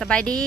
สบายดี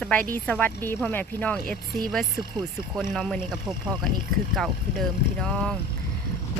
สบายดีสวัสดีพ่อแม่พี่น้องเอฟซีเวิร์สุขุสุคนเน้องมือนี้กับพบพ่อกันอีกคือเก่าคือเดิมพี่น้อง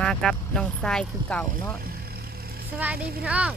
มากับน้องทรายคือเก่าเนาะสวัสดีพี่น้อง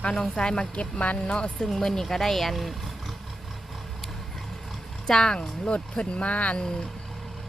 เอาน้องทรายมาเก็บมันเนาะซึ่งมือนี้ก็ได้อัน จ้างรถเพิ่นมาอัน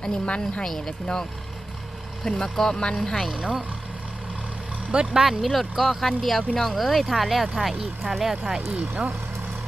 อันนี้มันไห้เลยพี่น้องเพิ่นมาเกาะมันไห้เนาะเบิดบ้านมีรถเก็คันเดียวพี่น้องเอ้ยทาแล้วทาอีกทาแล้วทาอีกเนาะ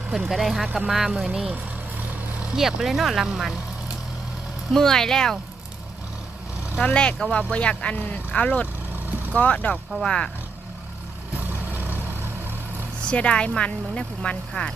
เพิ่นก็ได้ฮักกะมามือนี่เหยียบไปเลยนาะลำมัน เมื่อยแล้ว ตอนแรกก็ว่าบ่อยากอันเอารถกาะดอกเพราะว่า เสียดายมันมึงได้ผูกมันขาด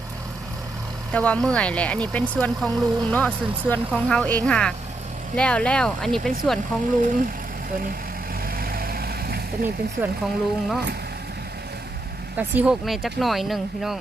แต่ว่าเมื่อยแหละ อันนี้เป็นส่วนของลุงเนาะส่วนส่วนของเฮาเองค่ะแล้วแล้วอันนี้เป็นส่วนของลุงตัวนี้ ตัวนี้เป็นส่วนของลุงเนาะกระสีหกในจักหน่อยหนึ่งพี่น้อง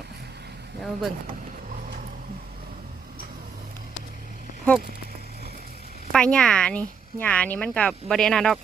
เดี๋ยวมาเบิ่งหกปลายหญ้านี่หญ้านี่มันกับบริเวณดอก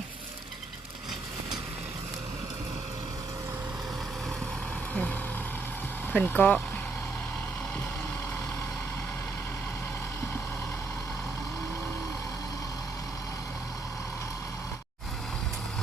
เพิ่นก็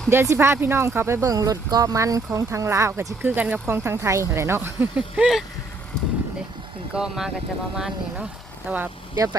เดี๋ยวสิพาพี่น้องเขาไปเบิ่งรถเกาะมันของทางลาวกับชิคือกันกับของทางไทยอะไรเนาะ ก็มากันจะประมาณนี้เนาะแต่ว่าเดี๋ยวไป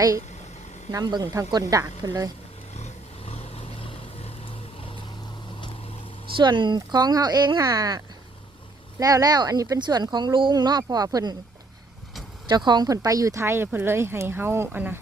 น้ำเบิ่งทางก้นดากเพิ่นเลย ส่วนของเฮาเองค่ะ แล้วแล้วอันนี้เป็นส่วนของลุงเนาะเพราะว่าเพิ่นจ้าของเพิ่นไปอยู่ไทยเพิ่นเลยให้เฮาอันนะ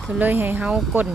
เพิ่นเลยให้เฮากลน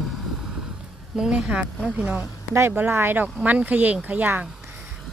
มึงในหักเนาะพี่น้องได้บลายดอกมันขยงขยาง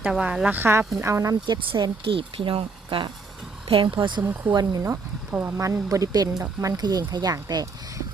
แต่ว่าราคาเพิ่นเอาน้ำเจ็บแสนกีบพี่น้องก็ แพงพอสมควรอยู่เนาะเพราะว่ามันบริเป็นดอกมันขยงขย่างแต่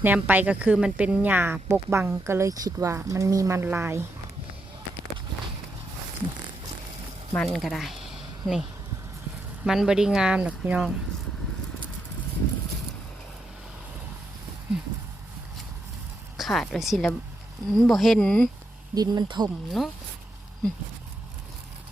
แนมไปก็คือมันเป็นหญ้าปกบังก็เลยคิดว่ามันมีมันลาย มันก็ได้นี่มันบริงามดอกพี่น้องขาดไว้สิแล้วมันบ่เห็นดินมันถมเนาะอืม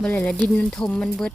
บ่เลยละดินมันถมมันเบิด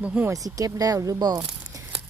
บ่หัวสิเก็บแล้วหรือบ่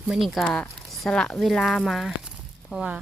เมื่อนี้ก็สละเวลามา เพราะว่า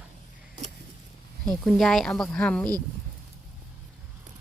ให้คุณยายเอาบักหำอีก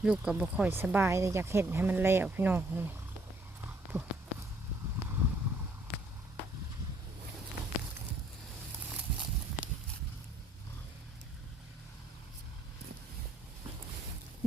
ลูกก็บ่ค่อยสบายแต่อยากเห็นให้มันแล้วพี่น้องนี่ปุ๊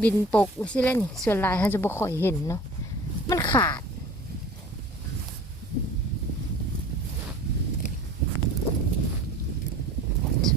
ดินปกอุสิเล่นส่วนลายเขาจะบ่ค่อยเห็นเนาะมันขาด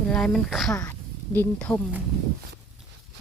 ส่วนลายมันขาดดินทม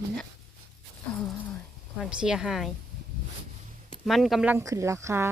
นี่นะความเสียหาย มันกำลังขึ้นราคา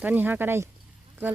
ตอนนี้ฮะก็ได้ก็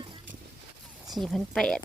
สี่พันแปด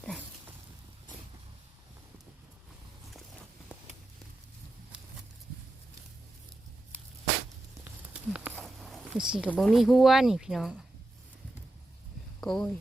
สี่กับโบมีหัวนี่พี่น้องโก้ย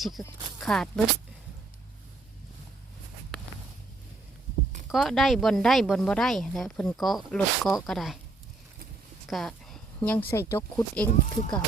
สี่ก็ขาดบิดก็ได้บนได้บนบ่ได้แล้วเพิ่นก็ลดเกาะก็ได้ก็ยังใส่จกคุดเองคือเก่า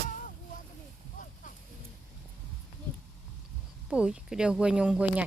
ปุ๋ยก็เดี๋ยวหัวยงหัวใหญ่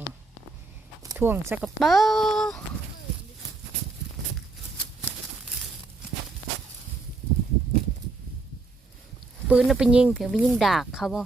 ท่วงสกกระเป๋าปืนเอาไปยิงเดี๋ยวไปยิงดากเขาบ่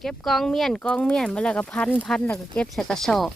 เกองเมียนกองเมียนมาแล้วก็พันพันแล้วก็เก็บใส่กระสอบ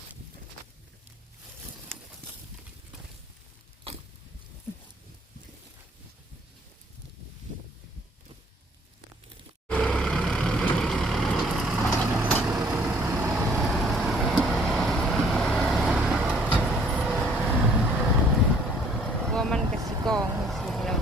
ว่ามันกสิกองสิแล้ว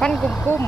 ปั้นกุ้มกุ้ม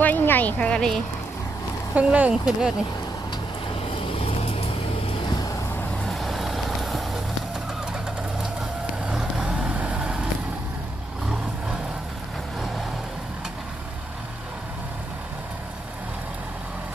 ว่ายังไงคะกะเลยเพิ่งเริ่มขึ้นเลิศนี่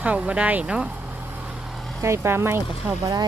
เข้ามาได้เนาะใกล้ปลาไม้ก็เข้ามาได้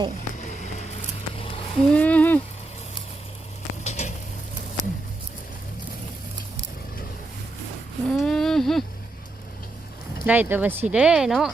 อืมอืม ได้แต่ว่าสิเด้เนาะ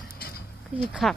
คือขัก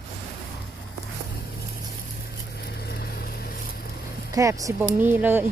แทบสิบ่มีเลย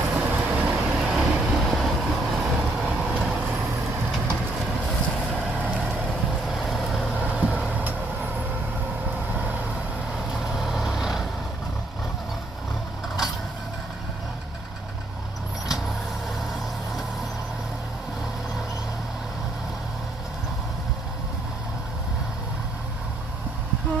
อ้า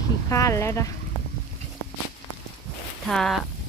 ขี้ข้านแล้วนะถ้า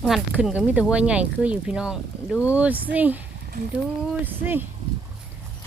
งัดขึ้นก็มีแต่หัวใหญ่คืออยู่พี่น้อง ดูสิ ดูสิ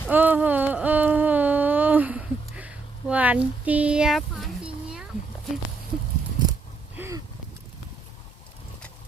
โอ้โหโอ้โหหวานเจี๊ยบความจริงเนี้ย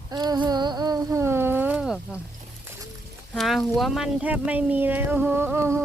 เออเหอะเออเหอะหาหัวมันแทบไม่มีเลย โอ้โหโอ้โห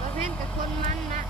ประเภทกับ คนมันนะ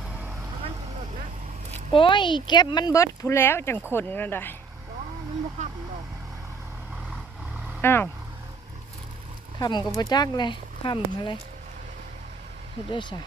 มันสนุดนะโอ้ย เก็บมันเบิดผู้แล้วจังขนก็ได้อ๋อมันบ่ขับดอกอ้าวคำกับประจักเลยคำอะไรเฮ็ดด้วยสะ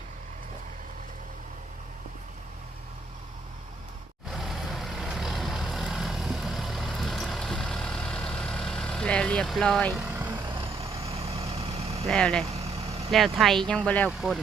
แล้วเรียบร้อย แล้วเลยแล้วไทยยังบ่แล้วกล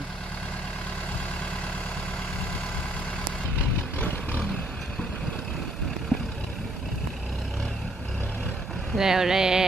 แล้วแล้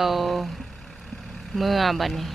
วเมื่อบันนี้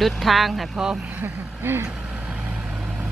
ดุดทางให้พ่อ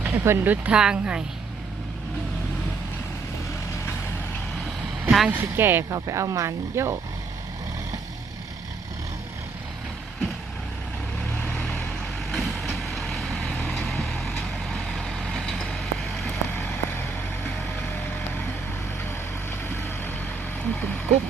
ให้เพิ่นดุดทางให้ทางสิแก่เขาไปเอามันโยก มันเป็นกุ๊บ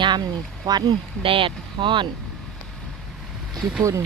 ยามนี่ควันแดดฮ้อนขี้ฝุ่น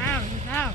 อ้าวอ้าว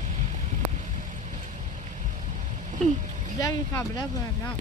ได้ยินข่าวไปแล้วเพื่อนเนาะ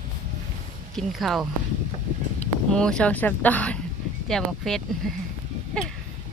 กินข้าวหมูสองสามตอน แจ่วหมกเพชร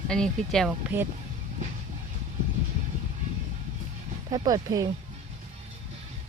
อันนี้คือแจ่วหมกเพชรให้เปิดเพลง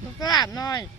มันก็หลาบหน่อยฮึ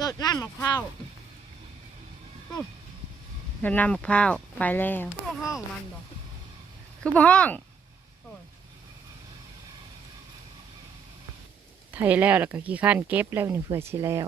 รสน้ำมะพร้าวแล้วน้ำมะพร้าวไปแล้ว ก็ห้องมันบอกคือบ่ห้อง โอ้ยไทยแล้วแล้วก็ขี้ข้านเก็บแล้วนี่เพื่อสิแล้ว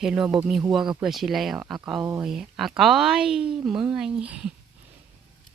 เห็นว่าบ่มีหัวก็เพื่อสิแล้วอากอยอากอยเมื่อย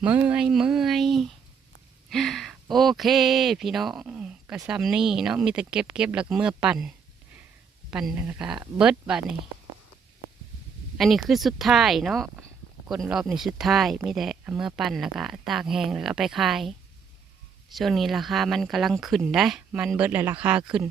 เมื่อยเมื่อย โอเค พี่น้อง ก็ซ้ำนี่เนาะมีแต่เก็บเก็บแล้วก็เมื่อปั่น ปั่นแล้วก็เบิดบาดนี้อันนี้คือสุดท้ายเนาะคนรอบนี้สุดท้ายมีแต่เอเมื่อปั่นแล้วก็ตากแห้งแล้วก็ไปขายช่วงนี้ราคามันกำลังขึ้นได้ มันเบิร์ดเลยราคาขึ้น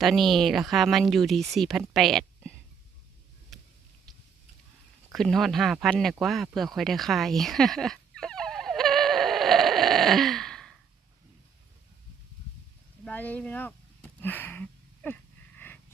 ตอนนี้ราคามันอยู่ที่สี่พันแปดขึ้นฮอดห้าพันเนี่ยกว่าเพื่อคอยได้ขายายดีพี่น้อง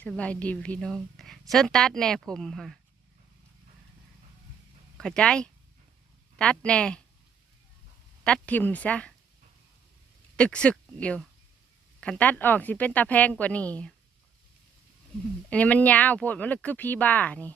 สบายดีพี่น้องเส้นตัดแน่ผมค่ะเข้าใจ ตัดแน่ ตัดทิมซะ ตึกสึกอยู่ขันตัดออกสิเป็นตาแพงกว่านี่อันนี้มันยาวโพดมันเลยคือพีบ้านี่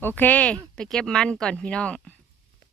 โอเค ไปเก็บมันก่อนพี่น้อง